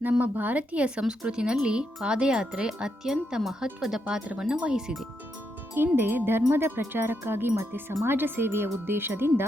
ನಮ್ಮ ಭಾರತೀಯ ಸಂಸ್ಕೃತಿನಲ್ಲಿ ಪಾದಯಾತ್ರೆ ಅತ್ಯಂತ ಮಹತ್ವದ ಪಾತ್ರವನ್ನು ವಹಿಸಿದೆ. ಹಿಂದೆ ಧರ್ಮದ ಪ್ರಚಾರಕ್ಕಾಗಿ ಮತ್ತು ಸಮಾಜ ಸೇವೆಯ ಉದ್ದೇಶದಿಂದ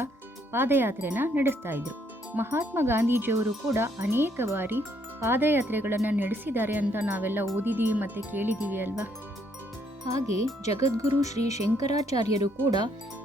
ಪಾದಯಾತ್ರೆಯನ್ನು ನಡೆಸ್ತಾ ಇದ್ರು. ಮಹಾತ್ಮ ಗಾಂಧೀಜಿಯವರು ಕೂಡ ಅನೇಕ ಬಾರಿ ಪಾದಯಾತ್ರೆಗಳನ್ನು ನಡೆಸಿದ್ದಾರೆ ಅಂತ ನಾವೆಲ್ಲ ಓದಿದ್ದೀವಿ ಮತ್ತು ಕೇಳಿದ್ದೀವಿ ಅಲ್ವಾ? ಹಾಗೆ ಜಗದ್ಗುರು ಶ್ರೀ ಶಂಕರಾಚಾರ್ಯರು ಕೂಡ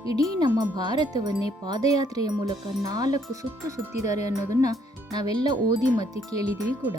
ಇಡೀ ನಮ್ಮ ಭಾರತವನ್ನೇ ಪಾದಯಾತ್ರೆಯ ಮೂಲಕ ನಾಲ್ಕು ಸುತ್ತು ಸುತ್ತಿದ್ದಾರೆ ಅನ್ನೋದನ್ನು ನಾವೆಲ್ಲ ಓದಿ ಮತ್ತು ಕೇಳಿದ್ದೀವಿ ಕೂಡ.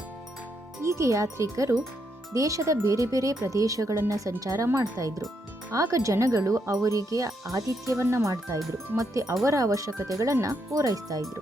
ಹೀಗೆ ಯಾತ್ರಿಕರು ದೇಶದ ಬೇರೆ ಬೇರೆ ಪ್ರದೇಶಗಳನ್ನು ಸಂಚಾರ ಮಾಡ್ತಾ ಇದ್ರು. ಆಗ ಜನಗಳು ಅವರಿಗೆ ಆತಿಥ್ಯವನ್ನು ಮಾಡ್ತಾ ಇದ್ರು ಮತ್ತು ಅವರ ಅವಶ್ಯಕತೆಗಳನ್ನು ಪೂರೈಸ್ತಾ ಇದ್ರು.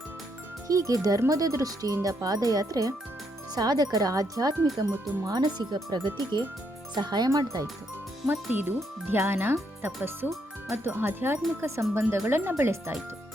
ಹೀಗೆ ಧರ್ಮದ ದೃಷ್ಟಿಯಿಂದ ಪಾದಯಾತ್ರೆ ಸಾಧಕರ ಆಧ್ಯಾತ್ಮಿಕ ಮತ್ತು ಮಾನಸಿಕ ಪ್ರಗತಿಗೆ ಸಹಾಯ ಮಾಡ್ತಾ ಇತ್ತು. ಮತ್ತು ಇದು ಧ್ಯಾನ, ತಪಸ್ಸು ಮತ್ತು ಆಧ್ಯಾತ್ಮಿಕ ಸಂಬಂಧಗಳನ್ನು ಬೆಳೆಸ್ತಾ ಇತ್ತು.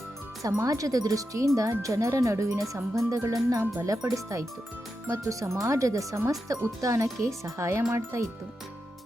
ಸಮಾಜದ ದೃಷ್ಟಿಯಿಂದ ಜನರ ನಡುವಿನ ಸಂಬಂಧಗಳನ್ನು ಬಲಪಡಿಸ್ತಾ ಇತ್ತು ಮತ್ತು ಸಮಾಜದ ಸಮಸ್ತ ಉತ್ಥಾನಕ್ಕೆ ಸಹಾಯ ಮಾಡ್ತಾ ಇತ್ತು.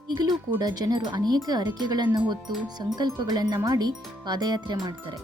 ಈಗಲೂ ಕೂಡ ಜನರು ಅನೇಕ ಅರಕೆಗಳನ್ನು ಹೊತ್ತು ಸಂಕಲ್ಪಗಳನ್ನು ಮಾಡಿ ಪಾದಯಾತ್ರೆ ಮಾಡ್ತಾರೆ.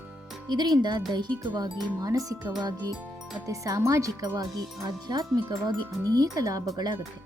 ಇದರಿಂದ ದೈಹಿಕವಾಗಿ, ಮಾನಸಿಕವಾಗಿ ಮತ್ತು ಸಾಮಾಜಿಕವಾಗಿ, ಆಧ್ಯಾತ್ಮಿಕವಾಗಿ ಅನೇಕ ಲಾಭಗಳಾಗುತ್ತೆ.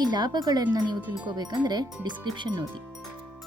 ಈ ಲಾಭಗಳನ್ನು ನೀವು ತಿಳ್ಕೊಬೇಕಂದ್ರೆ ಡಿಸ್ಕ್ರಿಪ್ಷನ್ ಓದಿ.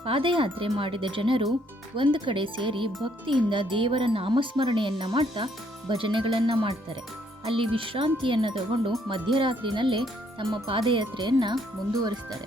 ಪಾದಯಾತ್ರೆ ಮಾಡಿದ ಜನರು ಒಂದು ಕಡೆ ಸೇರಿ ಭಕ್ತಿಯಿಂದ ದೇವರ ನಾಮಸ್ಮರಣೆಯನ್ನು ಮಾಡ್ತಾ ಭಜನೆಗಳನ್ನು ಮಾಡ್ತಾರೆ. ಅಲ್ಲಿ ವಿಶ್ರಾಂತಿಯನ್ನು ತಗೊಂಡು ಮಧ್ಯರಾತ್ರಿನಲ್ಲೇ ತಮ್ಮ ಪಾದಯಾತ್ರೆಯನ್ನು ಮುಂದುವರಿಸ್ತಾರೆ.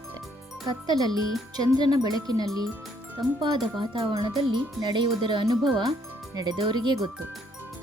ಕತ್ತಲಲ್ಲಿ, ಚಂದ್ರನ ಬೆಳಕಿನಲ್ಲಿ, ತಂಪಾದ ವಾತಾವರಣದಲ್ಲಿ ನಡೆಯುವುದರ ಅನುಭವ ನಡೆದವರಿಗೆ ಗೊತ್ತು.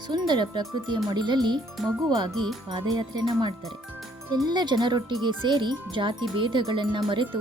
ಸುಂದರ ಪ್ರಕೃತಿಯ ಮಡಿಲಲ್ಲಿ ಮಗುವಾಗಿ ಪಾದಯಾತ್ರೆಯನ್ನು ಮಾಡ್ತಾರೆ. ಎಲ್ಲ ಜನರೊಟ್ಟಿಗೆ ಸೇರಿ ಜಾತಿ ಭೇದಗಳನ್ನು ಮರೆತು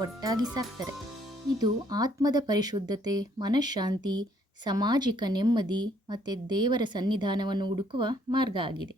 ಒಟ್ಟಾಗಿ ಸಾಕ್ತಾರೆ. ಇದು ಆತ್ಮದ ಪರಿಶುದ್ಧತೆ, ಮನಃಶಾಂತಿ, ಸಾಮಾಜಿಕ ನೆಮ್ಮದಿ ಮತ್ತು ದೇವರ ಸನ್ನಿಧಾನವನ್ನು ಹುಡುಕುವ ಮಾರ್ಗ ಆಗಿದೆ.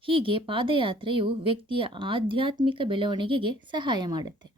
ಹೀಗೆ ಪಾದಯಾತ್ರೆಯು ವ್ಯಕ್ತಿಯ ಆಧ್ಯಾತ್ಮಿಕ ಬೆಳವಣಿಗೆಗೆ ಸಹಾಯ ಮಾಡುತ್ತೆ.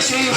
ಶಿವ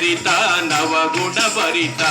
ಚರಿತ ನವಗುಣ ಭರಿತ.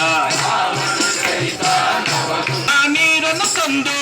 ಆ ನೀರನ್ನು ತಂದು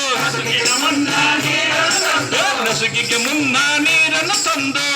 ನಸುಕಿಗೆ ಮುನ್ನ ನೀರನ್ನು ತಂದು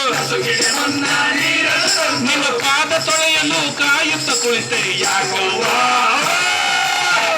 ನಿಮ್ಮ ಪಾದ ತೊಳೆಯಲು ಕಾಯುತ್ತ ಕುಳಿತೆ. ಯಾಕವ್ವ?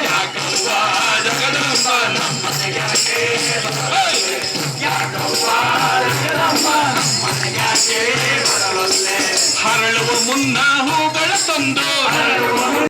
ಯಾಕವ್ವ? ಜಗದಂಬ ನಮ್ಮ? ಯಾಕವ್ವ ಜಗದಂಬ ಬರಲೊಲ್ಲೆ? ಹರಳುವ ಮುನ್ನ ಹೂಗಳ ತಂದು